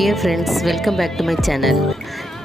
Dear friends welcome back to my channel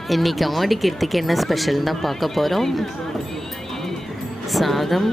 இன்றைக்கி ஆடிக்கிறதுக்கு என்ன ஸ்பெஷல் தான் பார்க்க போகிறோம் சாதம்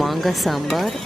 மாங்காய் சாம்பார்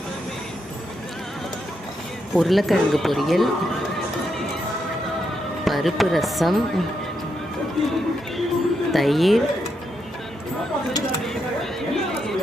உருளைக்கிழங்கு பொரியல் பருப்பு ரசம் தயிர்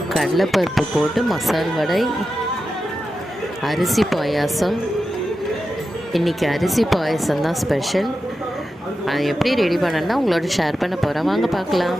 கடலைப்பருப்பு போட்டு மசால் வடை அரிசி பாயாசம் இன்றைக்கி அரிசி பாயசம் தான் ஸ்பெஷல் அது எப்படி ரெடி பண்ணேன்னா உங்களோட ஷேர் பண்ண போகிறேன் வாங்க பார்க்கலாம்.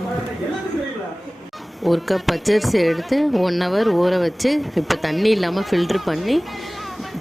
ஒரு கப் பச்சரிசி எடுத்து ஒன் ஹவர் ஊற வச்சு இப்போ தண்ணி இல்லாமல் ஃபில்ட்ரு பண்ணி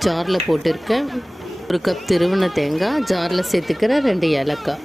ஜாரில் போட்டிருக்கேன். ஒரு கப் திருவண்ண தேங்காய் ஜாரில் சேர்த்துக்கிறேன் ரெண்டு ஏலக்காய்.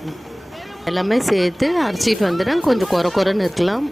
எல்லாமே சேர்த்து அரைச்சிட்டு வந்துடுறேன். கொஞ்சம் குறை குறைன்னு இருக்கலாம்.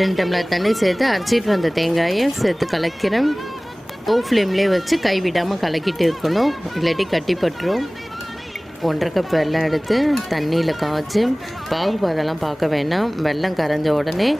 ரெண்டு டம்ளர் தண்ணி சேர்த்து அரைச்சிட்டு வந்த தேங்காயை சேர்த்து கலக்கிறேன். லோ ஃப்ளேம்லேயே வச்சு கை விடாமல் கலக்கிட்டு இருக்கணும். இல்லாட்டி கட்டிப்பட்டுரும் ஒன்றரை கப் வெள்ளம் எடுத்து தண்ணியில் காய்ச்சி பாகுபாதெல்லாம் பார்க்க வேணாம். வெள்ளம் கரைஞ்ச உடனே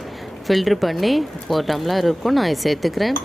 ஃபில்ட்ரு பண்ணி ஒரு டம்ளர் இருக்கும் நான் சேர்த்துக்கிறேன்.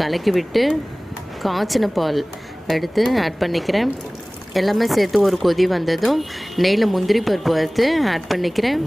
கலக்கி விட்டு காய்ச்சின பால் எடுத்து ஆட் பண்ணிக்கிறேன். எல்லாமே சேர்த்து ஒரு கொதி வந்ததும் நெய்யில் முந்திரி பருப்பு வறுத்து ஆட் பண்ணிக்கிறேன்.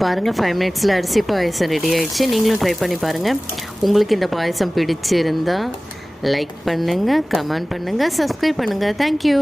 பாருங்கள் ஃபைவ் மினிட்ஸில் அரிசி பாயசம் ரெடி ஆகிடுச்சு நீங்களும் ட்ரை பண்ணி பாருங்கள் உங்களுக்கு இந்த பாயசம் பிடிச்சிருந்தால் லைக் பண்ணுங்கள் கமெண்ட் பண்ணுங்கள் சப்ஸ்கிரைப் பண்ணுங்கள் தேங்க்யூ